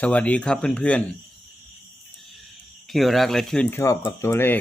สวัสดีครับเพื่อนๆ ที่รักและชื่นชอบกับตัวเลข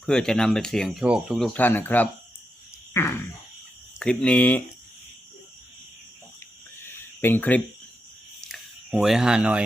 เพื่อจะนำไปเสี่ยงโชคทุกๆท่านนะครับ คลิปนี้ เป็นคลิป หวยฮานอย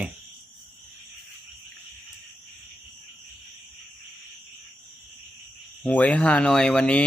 หวยฮานอยวันนี้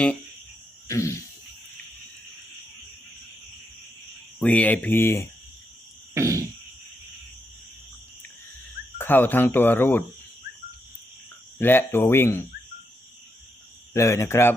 VIP เข้าทั้งตัวรูด และตัววิ่ง เลยนะครับ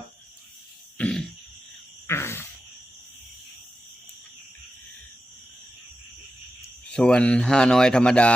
ส่วนฮานอยธรรมดา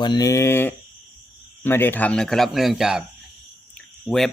วันนี้ไม่ได้ทำนะครับ เนื่องจากเว็บ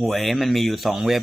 หวยมันมีอยู่สองเว็บ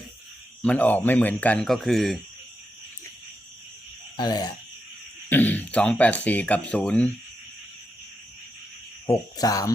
มันออกไม่เหมือนกันก็คือ อะไรอะสองแปดสี่กับศูนย์หกสาม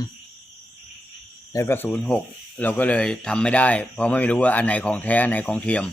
แล้วก็ศูนย์หกเราก็เลยทำไม่ได้ เพราะไม่รู้ว่าอันไหนของแท้อันไหนของเทียม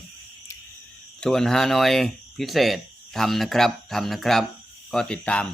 ส่วนฮานอยพิเศษทำนะครับทำนะครับ ก็ติดตาม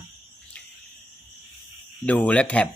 ดูและแคป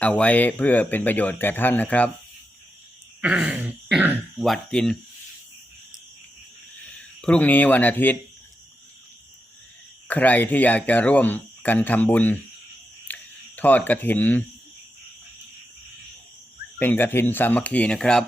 เอาไว้เพื่อเป็นประโยชน์แก่ท่านนะครับ หวัดกิน พรุ่งนี้วันอาทิตย์ ใครที่อยากจะร่วมกันทำบุญ ทอดกระถิน เป็นกระถินสามัคคีนะครับ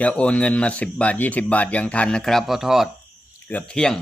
จะโอนเงินมาสิบบาทยี่สิบาทยังทันนะครับเพราะทอดเกือบเที่ยง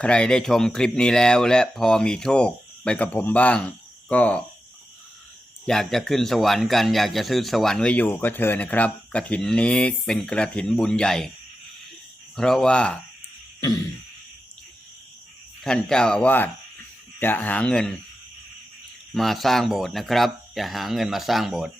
ใครได้ชมคลิปนี้แล้วและพอมีโชคไปกับผมบ้าง ก็ อยากจะขึ้นสวรรค์กัน อยากจะซื้อสวรรค์ไว้อยู่ก็เชิญนะครับกระถินนี้เป็นกระถินบุญใหญ่ เพราะว่า ท่านเจ้าอาวาสจะหาเงินมาสร้างโบสถ์นะครับ จะหาเงินมาสร้างโบสถ์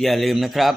อย่าลืมนะครับ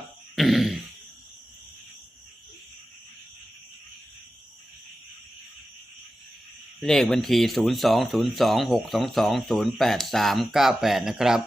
เลขบัญชี 0 2 0 2 6 2 2 0 8 3 9 8นะครับ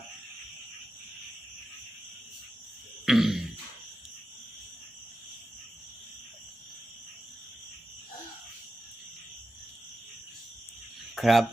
ครับ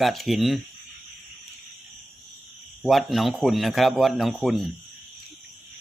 กระถิน วัดหนองคุณนะครับ วัดหนองคุณ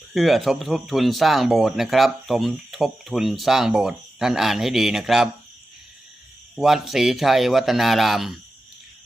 เพื่อทบทบทุนสร้างโบสถ์นะครับ สมทบทุนสร้างโบสถ์ท่านอ่านให้ดีนะครับ วัดศรีชัยวัฒนาราม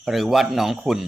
หรือวัดหนองคุณ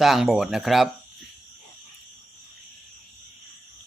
สร้างโบสถ์นะครับ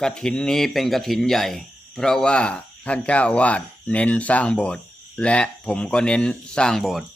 กระถินนี้เป็นกระถินใหญ่ เพราะว่าท่านเจ้าอาวาดเน้นสร้างโบสถ์และผมก็เน้นสร้างโบสถ์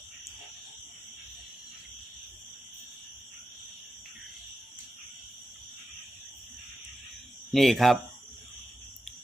นี่ครับ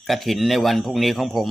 กระถินในวันพรุ่งนี้ของผม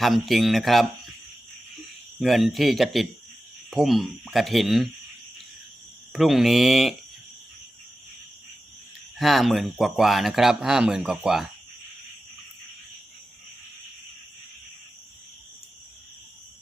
ทำจริงนะครับ เงินที่จะติดพุ่มกระถิน พรุ่งนี้ห้าหมื่นกว่าๆนะครับห้าหมื่นกว่าๆ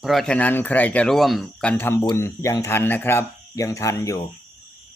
เพราะฉะนั้นใครจะร่วมกันทำบุญยังทันนะครับ ยังทันอยู่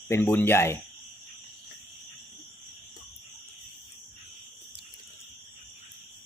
เป็นบุญใหญ่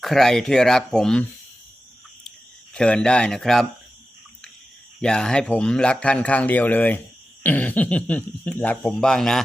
ใครที่รักผม เชิญได้นะครับ อย่าให้ผมรักท่านข้างเดียวเลย รักผมบ้างนะ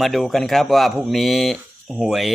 มาดูกันครับว่าพรุ่งนี้หวย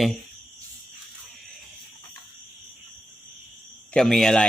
จะมีอะไร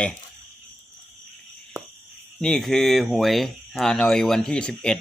นี่คือหวยฮานอยวันที่สิบเอ็ด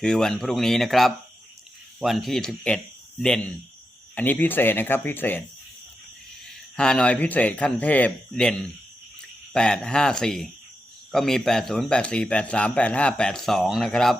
คือวันพรุ่งนี้นะครับ วันที่สิบเอ็ดเด่น อันนี้พิเศษนะครับ พิเศษฮานอยพิเศษขั้นเทพเด่นแปดห้าสี่ก็มีแปดศูนย์แปดสี่แปดสามแปดห้าแปดสองนะครับ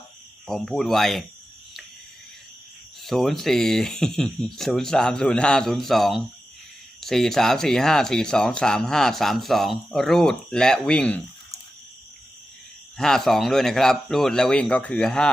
ผมพูดไวศูนย์สี่ศูนย์สามศูนย์ห้าศูนย์สองสี่สามสี่ห้าสี่สองสามห้าสามสองรูดและวิ่งห้าสองด้วยนะครับ รูดและวิ่งก็คือห้า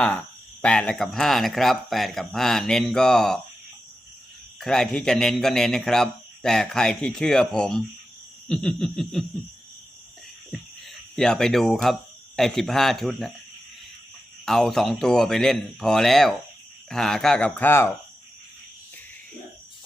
แปดและกับห้านะครับแปดกับห้าเน้นก็ ใครที่จะเน้นก็เน้นนะครับ แต่ใครที่เชื่อผม อย่าไปดูครับ ไอ้สิบห้าชุดนะเอาสองตัวไปเล่น พอแล้ว หาค่ากับข้าว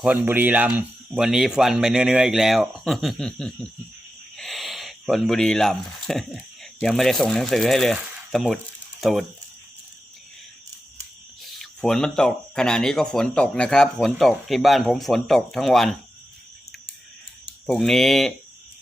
คนบุรีรัมวันนี้ฟันไปเนื้อๆอีกแล้ว คนบุรีรัมย์ยังไม่ได้ส่งหนังสือให้เลย สมุดสูตร ฝนมันตก ขณะนี้ก็ฝนตกนะครับ ฝนตกที่บ้านผมฝนตกทั้งวันพรุ่งนี้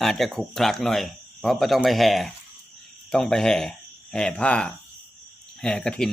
อาจจะขลุกขลักหน่อย เพราะต้องไปแห่ ต้องไปแห่ แห่ผ้า แห่กระถิน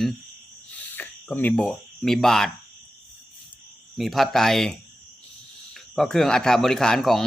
ก็มีโบมีบาท มีผ้าไตรก็เครื่องอัฐบริขารของ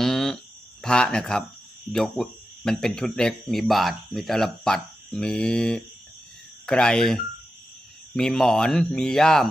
พระนะครับ ยกมันเป็นชุดเล็ก มีบาท มีตลปัด มีไกร มีหมอน มีย่าม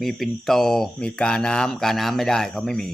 มีปินโต มีกาน้ำกาน้ำไม่ได้เขาไม่มี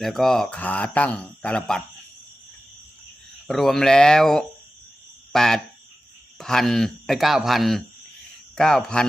แล้วก็ขาตั้งตาลปัด รวมแล้วแปดพันไอ้เก้าพันเก้าพัน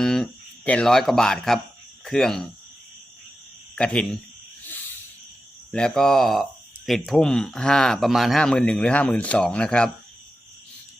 เจ็ดร้อยกว่าบาทครับ เครื่องกระถิน แล้วก็ติดพุ่มห้าประมาณห้าหมื่นหนึ่งหรือห้าหมื่นสองนะครับ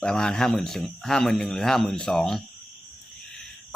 ประมาณห้าหมื่นถึงห้าหมื่นหนึ่งหรือห้าหมื่นสอง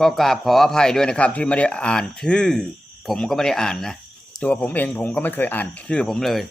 ก็กราบขออภัยด้วยนะครับ ที่ไม่ได้อ่านชื่อ ผมก็ไม่ได้อ่านนะตัวผมเองผมก็ไม่เคยอ่านชื่อผมเลย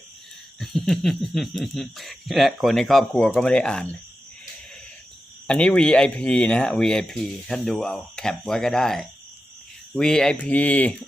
และคนในครอบครัวก็ไม่ได้อ่าน อันนี้ VIP นะฮะ VIP ท่านดูเอาแคปไว้ก็ได้ VIP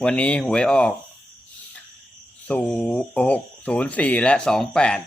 วันนี้หวยออกศูหกศูนย์สี่และสองแปด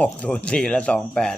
หกศูนย์สี่และสองแปด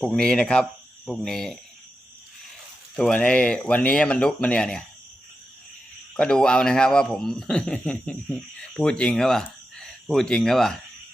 พรุ่งนี้นะครับพรุ่งนี้ ส่วนในวันนี้มันลุกมาเนี่ยเนี่ย ก็ดูเอานะครับว่าผม พูดจริงครับว่าพูดจริงครับว่า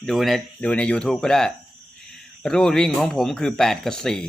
ดูในดูใน YouTube ก็ได้ รูดวิ่งของผมคือแปดกับสี่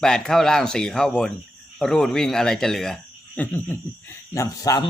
แปดเข้าล่างสี่เข้าบน รูดวิ่งอะไรจะเหลือนำซ้ำ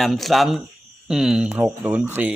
นำซ้ำอืมหกศูนย์สี่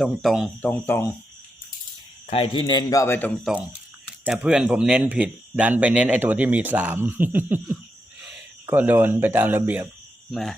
ตรงตรงตรงตรงใครที่เน้นก็ไปตรงตรง แต่เพื่อนผมเน้นผิด ดันไปเน้นไอ้ตัวที่มีสาม ก็โดนไปตามระเบียบมา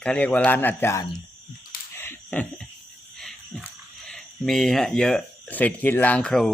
เขาเรียกว่าร้านอาจารย์ มีฮะ เยอะสิทธิ์คิดล้างครู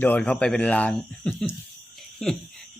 โดนเข้าไปเป็นล้าน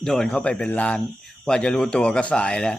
โดนเข้าไปเป็นล้าน ว่าจะรู้ตัวก็สายแล้ว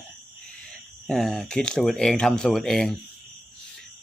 คิดสูตรเองทำสูตรเอง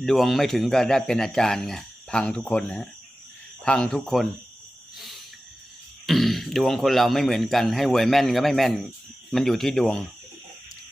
ดวงไม่ถึงก็ได้เป็นอาจารย์ไงพังทุกคนนะพังทุกคน ดวงคนเราไม่เหมือนกัน ให้หวยแม่นก็ไม่แม่น มันอยู่ที่ดวง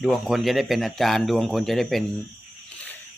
ดวงคนจะได้เป็นอาจารย์ ดวงคนจะได้เป็น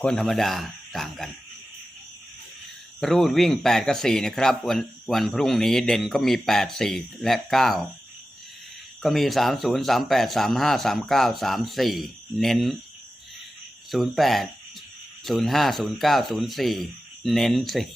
คนธรรมดาต่างกัน รูดวิ่งแปดกับสี่นะครับ วันวันพรุ่งนี้เด่นก็มีแปดสี่และเก้าก็มีสามศูนย์สามแปดสามห้าสามเก้าสามสี่เน้นศูนย์แปดศูนย์ห้าศูนย์เก้าศูนย์สี่เน้นสี่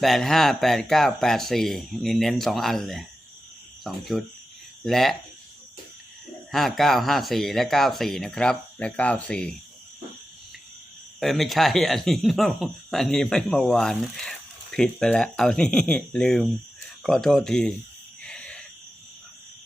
แปดห้าแปดเก้าแปดสี่นี่เน้นสองอันเลยสองชุด และห้าเก้าห้าสี่และเก้าสี่นะครับ และเก้าสี่เอ้ยไม่ใช่ อันนี้อันนี้ไม่เมื่อวาน ผิดไปแล้ว เอานี่ลืมขอโทษที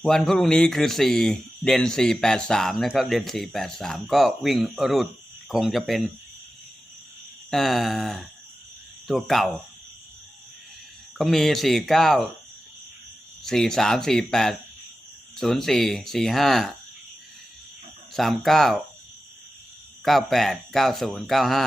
วันพรุ่งนี้คือสี่เด่นสี่แปดสามนะครับ เด่นสี่แปดสามก็วิ่งรูดคงจะเป็น อ่า ตัวเก่า ก็มีสี่เก้าสี่สามสี่แปดศูนย์สี่สี่ห้าสามเก้าเก้าแปดเก้าศูนย์เก้าห้า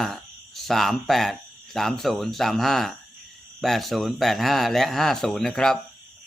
สามแปดสามศูนย์สามห้าแปดศูนย์แปดห้าและห้าศูนย์นะครับ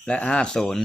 และห้าศูนย์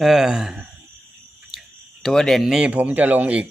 เออ ตัวเด่นนี่ผมจะลงอีก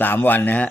สามวันนะฮะ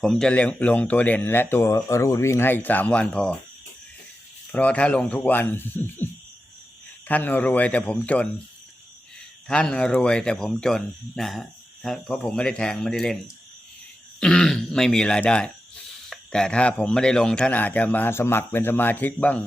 ผมจะลงลงตัวเด่นและตัวรูดวิ่งให้สามวันพอ เพราะถ้าลงทุกวัน ท่านรวยแต่ผมจน ท่านรวยแต่ผมจนนะฮะเพราะผมไม่ได้แทงไม่ได้เล่น ไม่มีรายได้ แต่ถ้าผมไม่ได้ลงท่านอาจจะมาสมัครเป็นสมาชิกบ้าง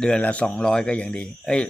เดือนละสองร้อยก็ยังดี เอ้ย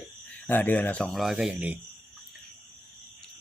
เออเดือนละสองร้อยก็ยังดี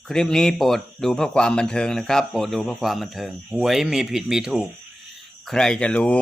คลิปนี้โปรดดูเพื่อความบันเทิงนะครับ โปรดดูเพื่อความบันเทิง หวยมีผิดมีถูก ใครจะรู้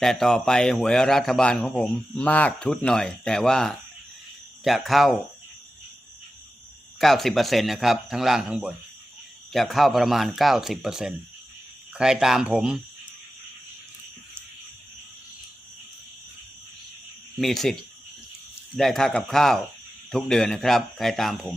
แต่ต่อไปหวยรัฐบาลของผมมากชุดหน่อย แต่ว่าจะเข้าเก้าสิบเปอร์เซ็นนะครับ ทั้งล่างทั้งบน จะเข้าประมาณเก้าสิบเปอร์เซ็นใครตามผม มีสิทธิ์ได้ค่ากับข้าวทุกเดือนนะครับ ใครตามผม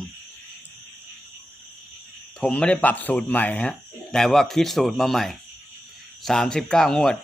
ผมไม่ได้ปรับสูตรใหม่ฮะ แต่ว่าคิดสูตรมาใหม่ สามสิบเก้างวด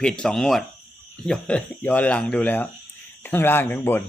ผิดสองงวดย้อนย้อนหลังดูแล้ว ทั้งล่างทั้งบน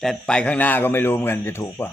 แต่ไปข้างหน้าก็ไม่รู้เหมือนกันจะถูกเปล่า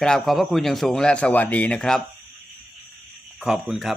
กราบขอบพระคุณอย่างสูงและสวัสดีนะครับ ขอบคุณครับ